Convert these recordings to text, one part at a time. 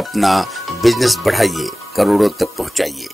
अपना बिज़नेस बढ़ाइए, करोड़ों तक पहुंचाइए।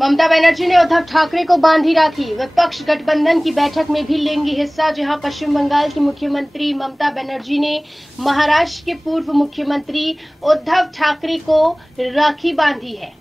ममता बनर्जी ने उद्धव ठाकरे को बांधी राखी। विपक्ष गठबंधन की बैठक में भी लेंगी हिस्सा, जहाँ पश्चिम बंगाल की मुख्यमंत्री ममता बनर्जी ने महाराष्ट्र के पूर्व मुख्यमंत्री उद्धव ठाकरे को राखी बांधी है।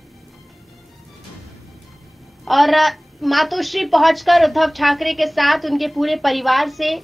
और मातोश्री पहुंचकर उद्धव ठाकरे के साथ उनके पूरे परिवार से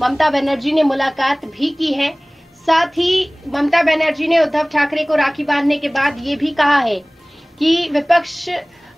ममता बनर्जी ने मुलाकात भी की है। साथ ही ममता बनर्जी ने उद्धव ठाकरे को राखी बांधने के बाद ये भी कहा है कि विपक्ष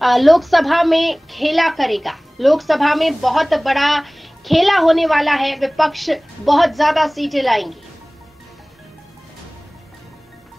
लोकसभा में खेला करेगा। लोकसभा में बहुत बड़ा खेला होने वाला है। विपक्ष बहुत ज़्यादा सीटें लाएँगी।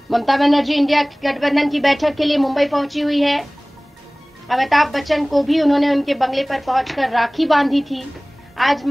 ममता बनर्जी इंडिया गठबंधन की बैठक के लिए मुंबई पहुँची हुई है। अमिताभ बच्चन को भी उन्होंने उनके बंगले पर पहुंचकर राखी बांधी थी। आज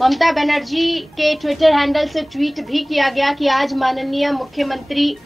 ममता बनर्जी के ट्विटर हैंडल से ट्वीट भी किया गया कि आज माननीय मुख्यमंत्री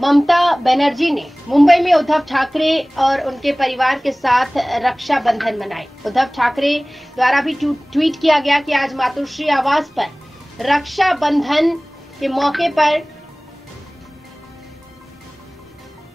ममता बनर्जी ने मुंबई में उद्धव ठाकरे और उनके परिवार के साथ रक्षा बंधन मनाई उद्धव ठाकरे द्वारा भी ट्वीट किया गया कि आज मातुश्री आवास पर रक्षा बंधन के मौके पर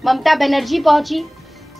ममता बनर्जी पहुँची।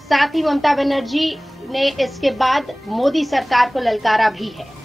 साथ ही ममता बनर्जी ने इसके बाद मोदी सरकार को ललकारा भी है।